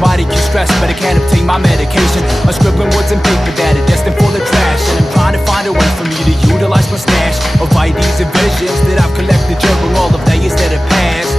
body can stress, but I can't obtain my medication. I'm scribbling words and paper that are destined for the trash. And I'm trying to find a way for me to utilize my stash of ideas and visions that I've collected during all of the years that have passed.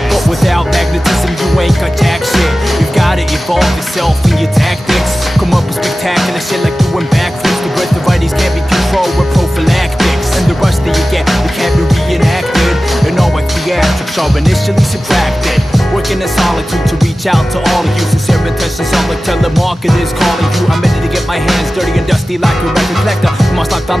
But without magnetism, you ain't got jack shit. You've gotta evolve yourself and your tactics. Come up with spectacular shit like doing backflips. The breath of ideas can't be controlled with prophylactics. And the rust that you get, it can't be reenacted. And all my theatrics are initially subtracted. Working in solitude to reach out to all of you. Sincere intentions sound like telemarketers calling you. I'm ready to get my hands dirty and dusty like a record collector. Must lock down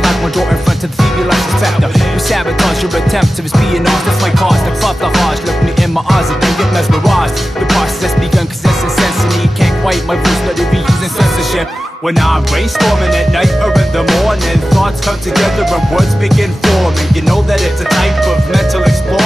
like one door in front of the TV like inspector. You sabotage your attempts of espionage. That's my cause. The fuck the harsh. Look me in my eyes and then get mesmerized. The process begun cause it's insensitive. Can't quite my voice, let it be using censorship. When I'm brainstorming at night or in the morning, thoughts come together and words begin forming. You know that it's a type of mental exploring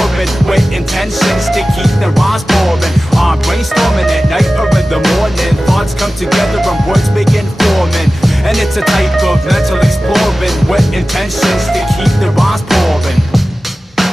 thoughts come together and words begin forming. And it's a type of mental exploring with intentions to keep the rhymes pouring.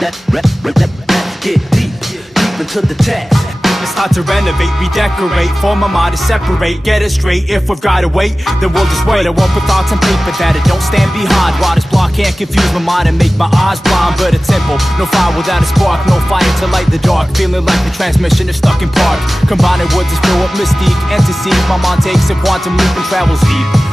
Let, let, let, let's get deep, deep into the text. It's time to renovate, redecorate, form a mind to separate, get it straight. If we've gotta wait, then we'll just wait. I won't put thoughts on paper that it don't stand behind. Why this block can't confuse my mind and make my eyes blind, but it's simple. No fire without a spark, no fire to light the dark. Feeling like the transmission is stuck in park. Combining words is filled with mystique to see my mind takes a quantum leap and travels deep.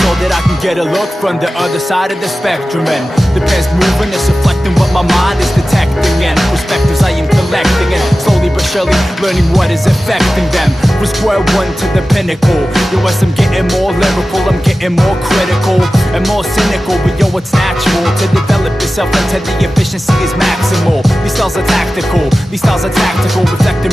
So that I can get a look from the other side of the spectrum and the pen's moving is reflecting what my mind is detecting and perspectives I am collecting and slowly but surely learning what is affecting them. From square one to the pinnacle. Yo, as I'm getting more lyrical, I'm getting more critical and more cynical. But yo, it's natural to develop yourself until the efficiency is maximal. These styles are tactical, these styles are tactical, reflecting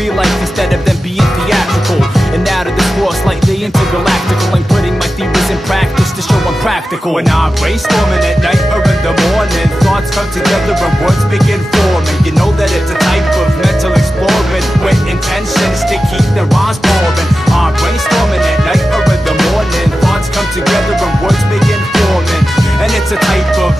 real life instead of them being theatrical. And out of this world, slightly intergalactical, and putting my theories in practice to show I'm practical. When I'm brainstorming at night or in the morning, thoughts come together and words begin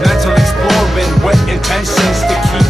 Mental exploring with intentions to keep